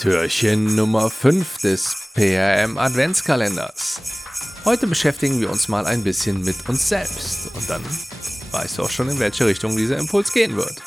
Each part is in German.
Türchen Nummer 5 des PRM Adventskalenders. Heute beschäftigen wir uns mal ein bisschen mit uns selbst und dann weißt du auch schon, in welche Richtung dieser Impuls gehen wird.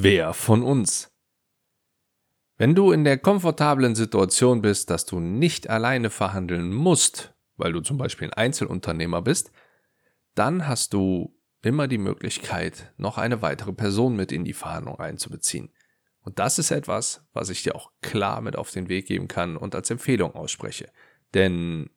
Wer von uns? Wenn du in der komfortablen Situation bist, dass du nicht alleine verhandeln musst, weil du zum Beispiel ein Einzelunternehmer bist, dann hast du immer die Möglichkeit, noch eine weitere Person mit in die Verhandlung einzubeziehen. Und das ist etwas, was ich dir auch klar mit auf den Weg geben kann und als Empfehlung ausspreche. Denn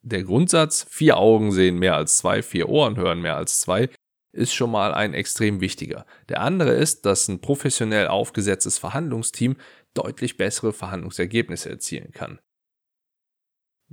der Grundsatz, vier Augen sehen mehr als zwei, vier Ohren hören mehr als zwei, ist schon mal ein extrem wichtiger. Der andere ist, dass ein professionell aufgesetztes Verhandlungsteam deutlich bessere Verhandlungsergebnisse erzielen kann.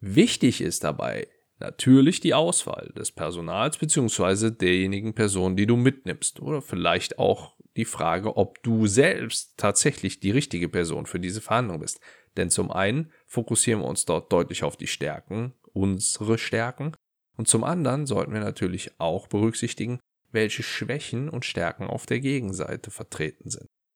Wichtig ist dabei natürlich die Auswahl des Personals bzw. derjenigen Personen, die du mitnimmst oder vielleicht auch die Frage, ob du selbst tatsächlich die richtige Person für diese Verhandlung bist. Denn zum einen fokussieren wir uns dort deutlich auf die Stärken, unsere Stärken, und zum anderen sollten wir natürlich auch berücksichtigen, welche Schwächen und Stärken auf der Gegenseite vertreten sind.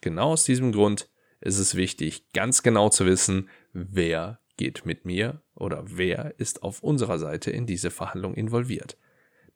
Genau aus diesem Grund ist es wichtig, ganz genau zu wissen, wer geht mit mir oder wer ist auf unserer Seite in diese Verhandlung involviert.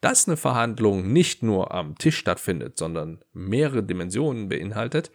Dass eine Verhandlung nicht nur am Tisch stattfindet, sondern mehrere Dimensionen beinhaltet,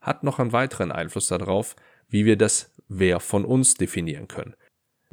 hat noch einen weiteren Einfluss darauf, wie wir das Wer von uns definieren können.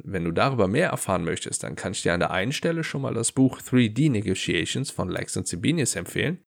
Wenn du darüber mehr erfahren möchtest, dann kann ich dir an der einen Stelle schon mal das Buch 3D Negotiations von Lex und Sibinius empfehlen.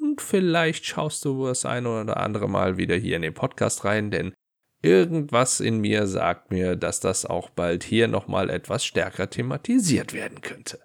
Und vielleicht schaust du das ein oder andere Mal wieder hier in den Podcast rein, denn irgendwas in mir sagt mir, dass das auch bald hier nochmal etwas stärker thematisiert werden könnte.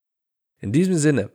In diesem Sinne,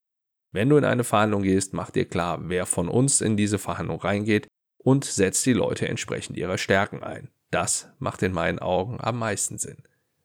wenn du in eine Verhandlung gehst, mach dir klar, wer von uns in diese Verhandlung reingeht und setz die Leute entsprechend ihrer Stärken ein. Das macht in meinen Augen am meisten Sinn.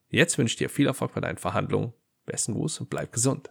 Jetzt wünsche ich dir viel Erfolg bei deinen Verhandlungen. Besten Gruß und bleib gesund.